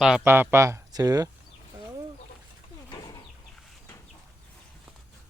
ป่าป่าป่าถือเอา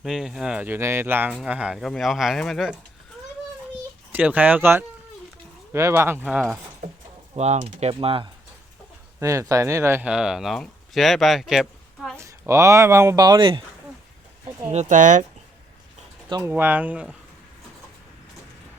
นี่อ่าอยู่ในรางอาหารก็มีเอาอาหารให้มันด้วยเจียบใครเอาก่อนไว้วางอ่าวางเก็บมา นี่ใส่นี่เลยเออน้องเชี้ให้ไปเก็บถอยโอ้ยวางเบาๆดิไปแตมันกจะแตก ต้องวาง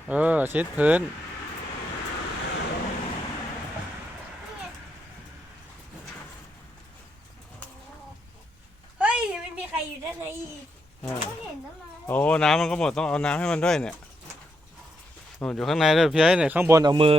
เออชิดพื้น เฮ้ยไม่มีใค รอยู่ด้านในอีกเออก็เห็นแล้วนะโอ้น้ำมันก็หมดต้องเอาน้ำให้มันด้วยเนี่ยนู่นอยู่ข้างในด้วยพี่ไอ้เนี่ยข้างบนเอามือ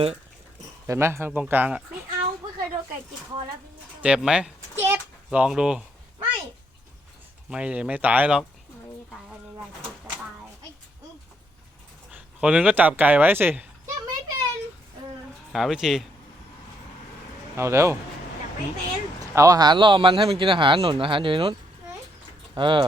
เห็นไหมข้างตรงกลางอะไม่เอาไม่เคยโดนไก่จิกคอแล้วพี่เจ็บไหมเจ็บลองดูไม่ไม่ไม่ตายหรอกไม่ตายอะไรอยากจิกจะตายไอ้คนหนึงก็จับไก่ไว้สิจะไม่เป็นเออหาวิธี เอาเร็วจะไม่เป็น เอาอาหารล่อมันให้มันกินอาหารหนุนอาหารอยู่ในนู้นไหน เออ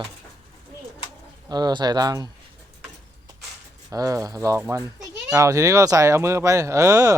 นี่เออ ใส่รังเออ หลอกมันสิกี้เอาทีนี้ก็ใส่เอามือไป เออ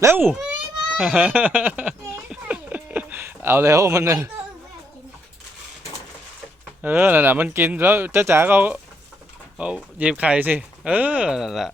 เร็วเจ๊ใส่เลยเอาเร็วมันน่ะเออไม่อยากกินเออ นั่นน่ะมันกินแล้วจ้าจ๋าก็เอาเอาหยิบไข่สิ เออ นั่นแหละ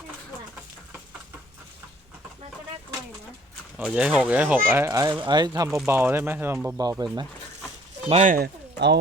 น่ากลัวมันก็น่ากลัวอยู่นะ เอาย่าให้หกย่าให้หกไอ้ไอ้ไอ้ทำเบาๆได้ไหมทำเบาๆเป็นไหมไม่เอา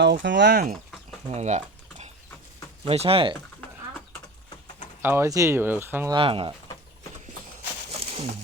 เอาข้างล่างนั่นแหละไม่ใช่ เอาไอ้ที่อยู่ข้างล่างอะ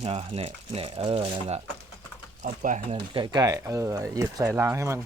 อ่าเนี่ยเนี่ยเออนั่นแหละเอาไปนั่นใกล้ๆเออหยิบใส่รางให้มัน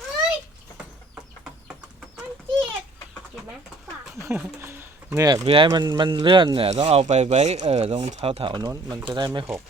เฮ้ยมันเจ็บเจ็บไหมปาก เนี่ยพี่ไอ้มันมันเลื่อนเนี่ยต้องเอาไปไว้เออตรงแถวๆนู้นมันจะได้ไม่หก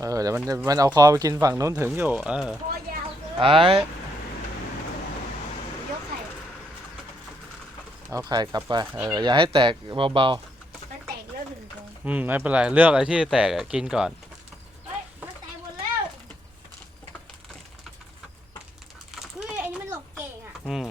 เออเดี๋ยวมันจะมันเอาคอไปกินฝั่งนู้นถึงอยู่ เออคอยาวเกินไอ้ยกไข่เอาไข่กลับไปเอออย่าให้แตกเบามันแตกแล้วหนึ่งตรงๆอืมไม่เป็นไรเลือกไอ้ที่แตกอะกินก่อน เฮ้ยมันแตกหมดแล้วเฮ้ยอันนี้มันหลบเก่งอะอืม